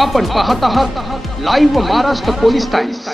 आपण पाहत आहात live Maharashtra police times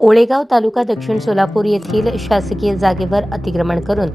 Olegaon taluka Dakshin Solapur येथील शासकीय जागेवर अतिक्रमण करून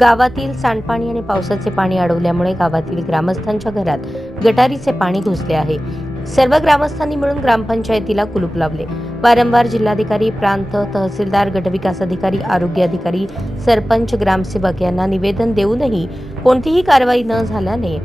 गावातील सांडपाणी आणि पावसाचे पाणी अडवल्यामुळे गावातील ग्रामस्थांच्या घरात गटारीचे पाणी घुसले आहे. सर्व ग्रामस्थांनी मिळून ग्रामपंचायतीला कुलूप लावले. वारंवार जिल्हाधिकारी प्रांत तहसीलदार गटविकास अधिकारी आरोग्य अधिकारी सरपंच ग्रामसेवक यांना निवेदन देऊनही कोणतीही कारवाई न झाल्याने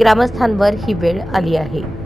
ग्रामस्थांवर ही वेळ आली आहे.